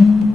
아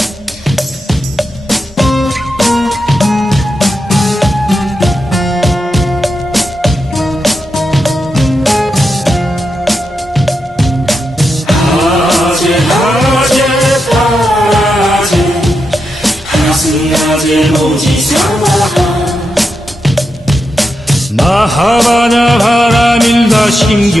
하바냐 바라밀다 신겨.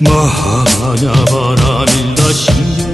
마하바냐 바라밀다 신겨.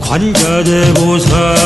관자대보살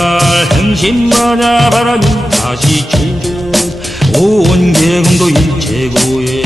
행신마냐 바라밀 다시 충겨. 온개금도 일체고에.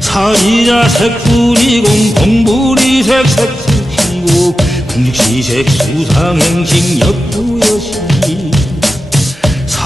사리자 색불이공 공불이색 색수시고. 공직시색 수상행식 역부여시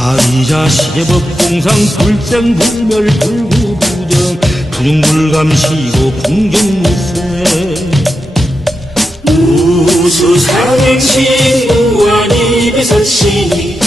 사리자 시제법공상 불생불멸 불구부정. 부중불감시고 공중무세 우수상행시 무한이 비설시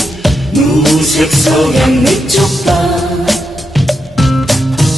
무색성향 미촉다.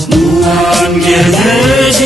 무한계대지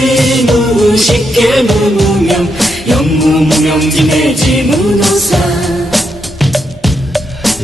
무식계 무무명 영무무명지 내지 무노사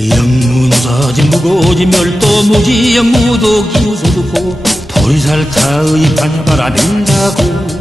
영문사지 무고지 멸도 무지 영무도 기우소득고 도리살타의 반바라 민다고.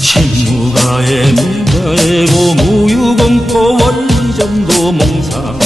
신무가의 무가의고 무유공포 원리정도 몽사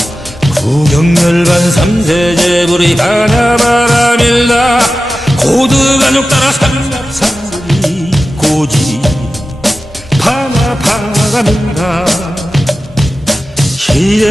구경열반 삼세제불이 가나바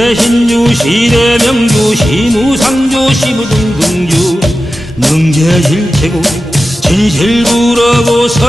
시대 신유 시대 명주 시무상주 시무등등주. 능계실체고 진실부러고설.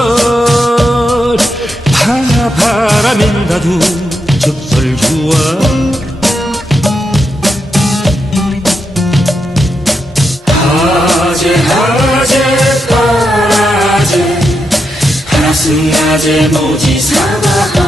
파파라면다두 적설주와. 아재 아재 파라제. 하승아재 모지사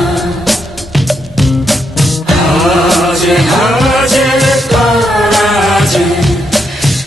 어제 떠나지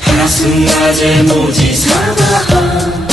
한순간에 모지 사나워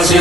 어제